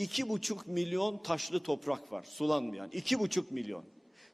iki buçuk milyon taşlı toprak var sulanmayan. iki buçuk milyon.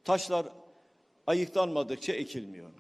Taşlar ayıklanmadıkça ekilmiyor.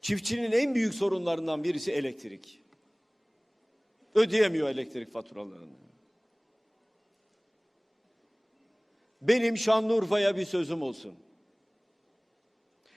Çiftçinin en büyük sorunlarından birisi elektrik. Ödeyemiyor elektrik faturalarını. Benim Şanlıurfa'ya bir sözüm olsun.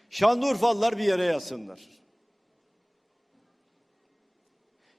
Şanlıurfalılar bir yere yazsınlar.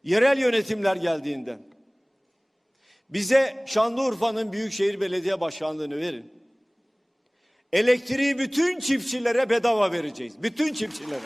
Yerel yönetimler geldiğinde bize Şanlıurfa'nın Büyükşehir Belediye Başkanlığı'nı verin. Elektriği bütün çiftçilere bedava vereceğiz. Bütün çiftçilere.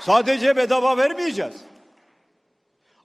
Sadece bedava vermeyeceğiz.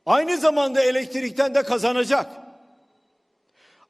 Aynı zamanda elektrikten de kazanacak.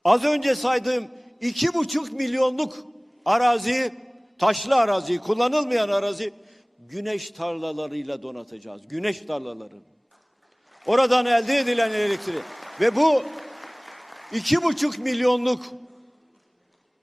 Az önce saydığım iki buçuk milyonluk arazi, taşlı arazi, kullanılmayan arazi güneş tarlalarıyla donatacağız. Güneş tarlaları. Oradan elde edilen elektriği ve bu iki buçuk milyonluk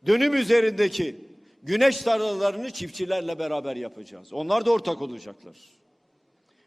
dönüm üzerindeki güneş tarlalarını çiftçilerle beraber yapacağız. Onlar da ortak olacaklar.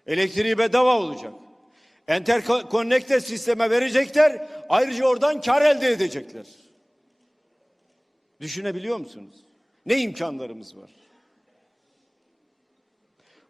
Elektriği bedava olacak. Enterkonnekte sisteme verecekler. Ayrıca oradan kar elde edecekler. Düşünebiliyor musunuz? Ne imkanlarımız var?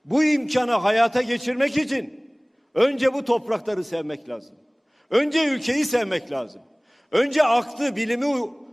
Bu imkanı hayata geçirmek için önce bu toprakları sevmek lazım. Önce ülkeyi sevmek lazım. Önce aklı, bilimi,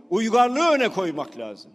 uygarlığı öne koymak lazım.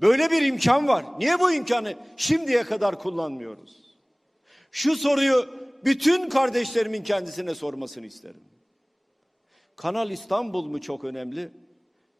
Böyle bir imkan var. Niye bu imkanı şimdiye kadar kullanmıyoruz? Şu soruyu bütün kardeşlerimin kendisine sormasını isterim. Kanal İstanbul mu çok önemli?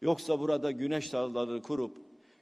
Yoksa burada güneş tarlaları kurup,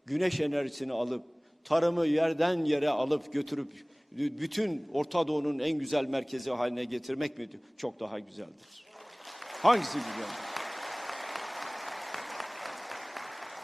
güneş enerjisini alıp, tarımı yerden yere alıp götürüp bütün Orta Doğu'nun en güzel merkezi haline getirmek mi çok daha güzeldir? Hangisi güzel?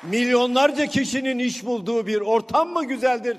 Milyonlarca kişinin iş bulduğu bir ortam mı güzeldir?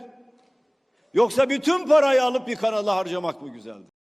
Yoksa bütün parayı alıp bir kanala harcamak mı güzeldir?